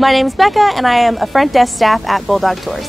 My name is Becca and I am a front desk staff at Bulldog Tours.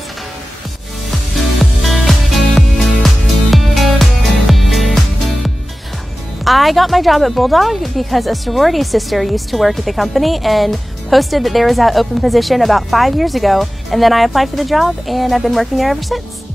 I got my job at Bulldog because a sorority sister used to work at the company and posted that there was that open position about five years ago, and then I applied for the job and I've been working there ever since.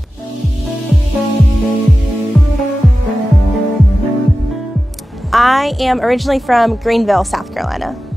I am originally from Greenville, South Carolina.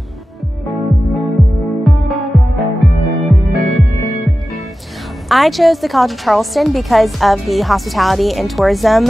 I chose the College of Charleston because of the hospitality and tourism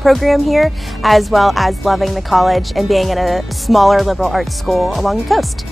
program here, as well as loving the college and being in a smaller liberal arts school along the coast.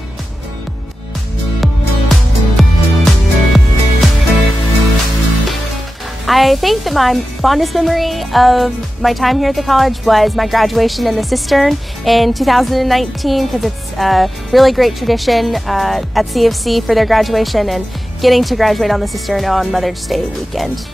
I think that my fondest memory of my time here at the college was my graduation in the Cistern in 2019 because it's a really great tradition uh, at CofC for their graduation and getting to graduate on the Cistern on Mother's Day weekend.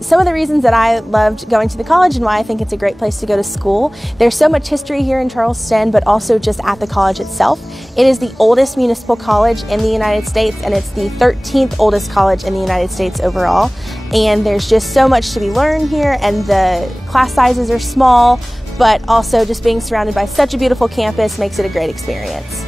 Some of the reasons that I loved going to the college and why I think it's a great place to go to school. There's so much history here in Charleston, but also just at the college itself. It is the oldest municipal college in the United States, and it's the 13th oldest college in the United States overall. And there's just so much to be learned here, and the class sizes are small, but also just being surrounded by such a beautiful campus makes it a great experience.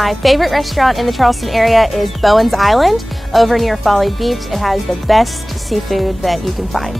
My favorite restaurant in the Charleston area is Bowen's Island over near Folly Beach. It has the best seafood that you can find.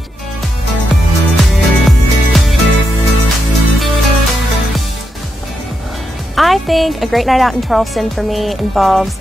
I think a great night out in Charleston for me involves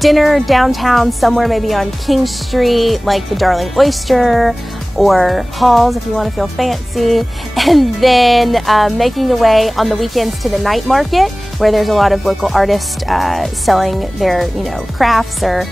dinner downtown somewhere maybe on King Street like the Darling Oyster or Halls if you want to feel fancy and then um, making the way on the weekends to the night market where there's a lot of local artists uh, selling their, you know, crafts or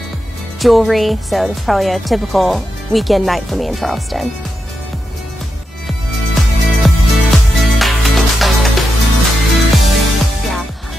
jewelry. So it's probably a typical weekend night for me in Charleston.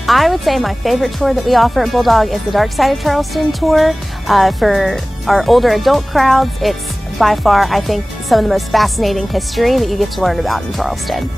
I would say my favorite tour that we offer at Bulldog is the Dark Side of Charleston tour. Uh, for our older adult crowds, it's by far, I think, some of the most fascinating history that you get to learn about in Charleston.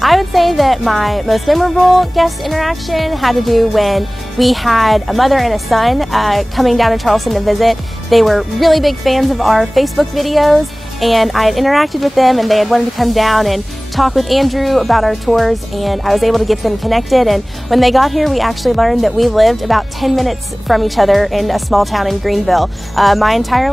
I would say that my most memorable guest interaction had to do when we had a mother and a son uh, coming down to Charleston to visit. They were really big fans of our Facebook videos and I had interacted with them and they had wanted to come down and talk with Andrew about our tours and I was able to get them connected and when they got here we actually learned that we lived about 10 minutes from each other in a small town in Greenville uh, my entire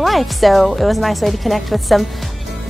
life so it was a nice way to connect with some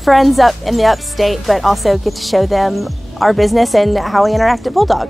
friends up in the upstate but also get to show them our business and how we interact at Bulldog.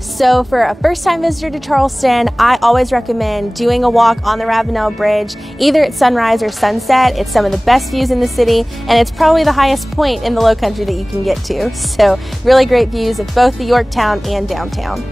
So for a first time visitor to Charleston, I always recommend doing a walk on the Ravenel Bridge, either at sunrise or sunset. It's some of the best views in the city, and it's probably the highest point in the low country that you can get to. So really great views of both the Yorktown and downtown.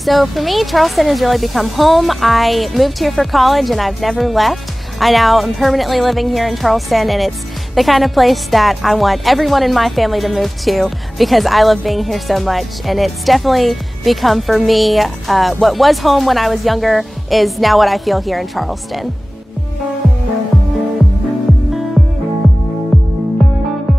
So for me, Charleston has really become home. I moved here for college and I've never left. I now am permanently living here in Charleston and it's the kind of place that I want everyone in my family to move to because I love being here so much. And it's definitely become for me uh, what was home when I was younger is now what I feel here in Charleston.